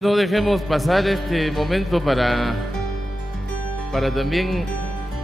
No dejemos pasar este momento para, para también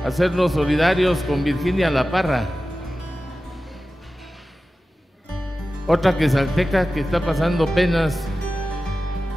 hacernos solidarios con Virginia La Parra, otra quesalteca que está pasando penas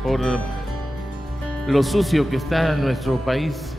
por lo sucio que está nuestro país.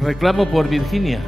Reclamo por Virginia.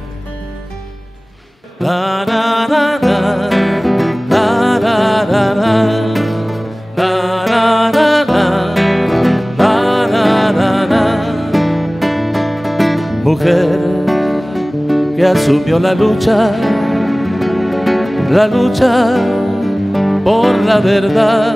Mujer que asumió la lucha, la lucha por la verdad,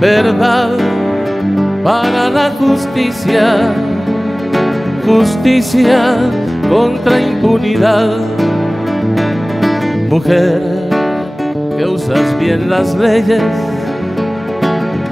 verdad para la justicia, justicia contra impunidad. Mujer que usas bien las leyes,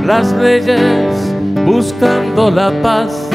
las leyes buscando la paz,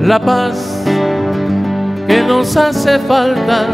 la paz que nos hace falta,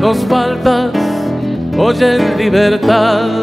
nos falta hoy en libertad.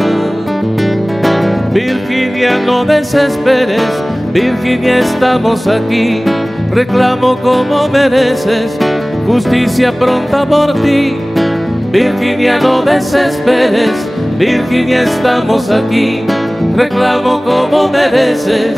Virginia, no desesperes, Virginia, estamos aquí, reclamo como mereces, justicia pronta por ti. Virginia, no desesperes, Virginia, estamos aquí, reclamo como mereces,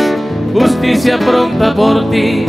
justicia pronta por ti.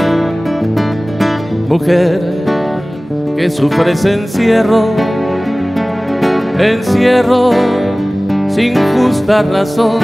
Mujer que sufres encierro, encierro sin justa razón,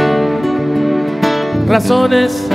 razones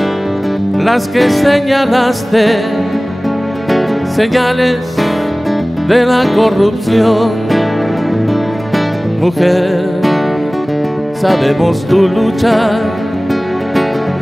las que señalaste, señales de la corrupción. Mujer, sabemos tu lucha,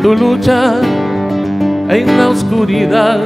tu lucha en la oscuridad.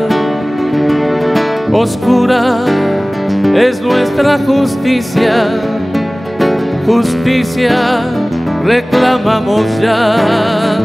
Oscura es nuestra justicia, justicia reclamamos ya.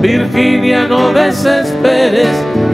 Virginia, no desesperes,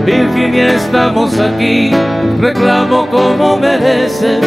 Virginia, estamos aquí, reclamo como mereces,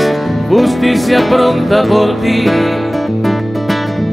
justicia pronta por ti.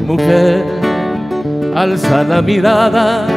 Mujer, alza la mirada,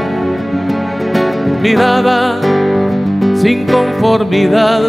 mirada sin conformidad,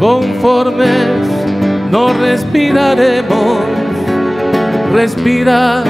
conformes no respiraremos, respira,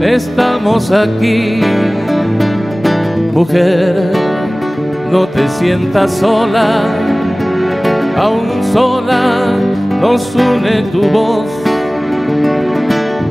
estamos aquí. Mujer, no te sientas sola, aún sola nos une tu voz,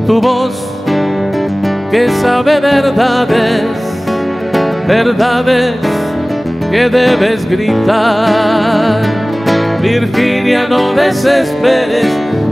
tu voz que sabe verdades, verdades que debes gritar. Virginia, no desesperes,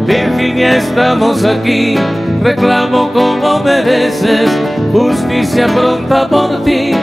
Virginia, estamos aquí, reclamo como mereces, justicia pronta por ti.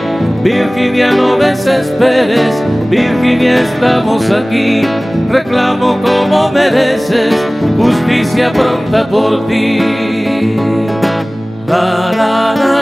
Virginia, no desesperes, Virginia, estamos aquí, reclamo como mereces, justicia pronta por ti. La, la, la.